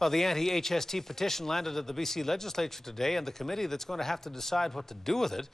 Well, the anti-HST petition landed at the BC legislature today, and the committee that's going to have to decide what to do with it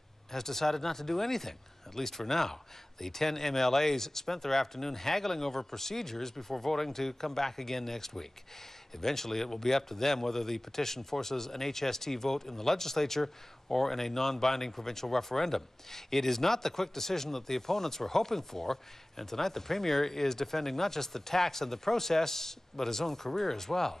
has decided not to do anything, at least for now. The 10 MLAs spent their afternoon haggling over procedures before voting to come back again next week. Eventually, it will be up to them whether the petition forces an HST vote in the legislature or in a non-binding provincial referendum. It is not the quick decision that the opponents were hoping for, and tonight the Premier is defending not just the tax and the process, but his own career as well.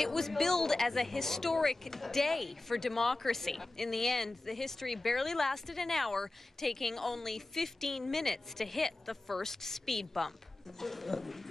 It was billed as a historic day for democracy. In the end, the history barely lasted an hour, taking only 15 minutes to hit the first speed bump.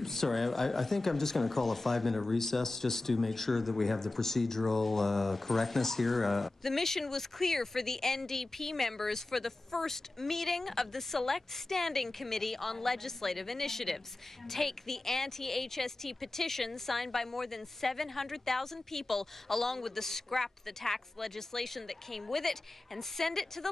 Sorry, I, I think I'm just going to call a five-minute recess just to make sure that we have the procedural uh, correctness here. Uh, The mission was clear for the NDP members for the first meeting of the Select Standing Committee on Legislative Initiatives. Take the anti-HST petition signed by more than 700,000 people, along with the scrap the tax legislation that came with it, and send it to the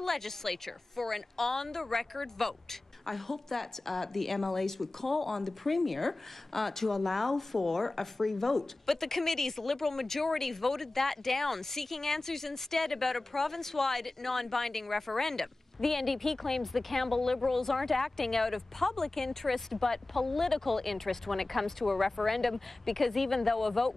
legislature for an on-the-record vote. I hope that uh, the MLAs would call on the Premier uh, to allow for a free vote. But the committee's Liberal majority voted that down, seeking answers instead about a province wide non binding referendum. The NDP claims the Campbell Liberals aren't acting out of public interest but political interest when it comes to a referendum because even though a vote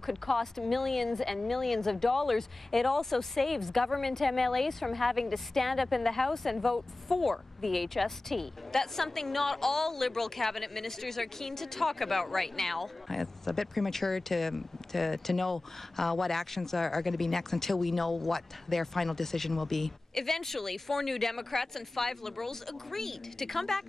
could cost millions and millions of dollars, it also saves government MLAs from having to stand up in the House and vote for the HST. That's something not all Liberal cabinet ministers are keen to talk about right now. It's a bit premature to, to, to know uh, what actions are, are going to be next until we know what their final decision will be. Eventually, four New Democrats and five Liberals agreed to come back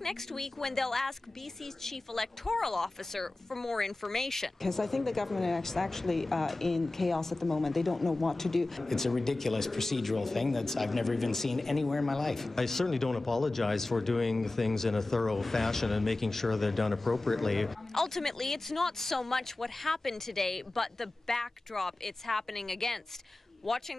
next week when they'll ask BC's chief electoral officer for more information. Because I think the government is actually uh, in chaos at the moment. They don't know what to do. It's a ridiculous procedural thing that I've never even seen anywhere in my life. I certainly don't apologize for doing things in a thorough fashion and making sure they're done appropriately. Ultimately, it's not so much what happened today, but the backdrop it's happening against. Watching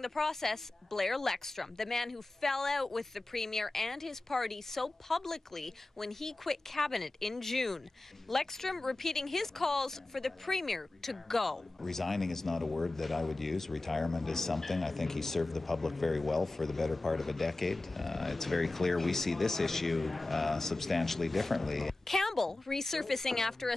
the process, Blair Lekstrom, the man who fell out with the Premier and his party so publicly when he quit cabinet in June. Lekstrom repeating his calls for the Premier to go. Resigning is not a word that I would use. Retirement is something. I think he served the public very well for the better part of a decade. Uh, it's very clear we see this issue uh, substantially differently. Resurfacing after a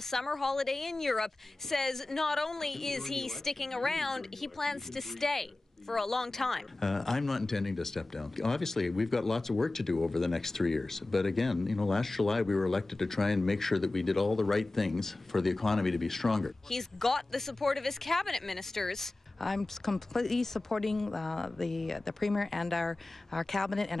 summer holiday in Europe, says not only is he sticking around, he plans to stay for a long time. Uh, I'm not intending to step down. Obviously, we've got lots of work to do over the next three years. But again, you know, last July we were elected to try and make sure that we did all the right things for the economy to be stronger. He's got the support of his cabinet ministers. I'm completely supporting uh, the the premier and our our cabinet and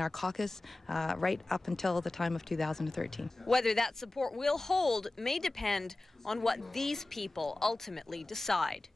our caucus uh, right up until the time of 2013. Whether that support will hold may depend on what these people ultimately decide.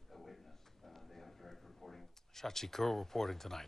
Shachi Kurl reporting tonight.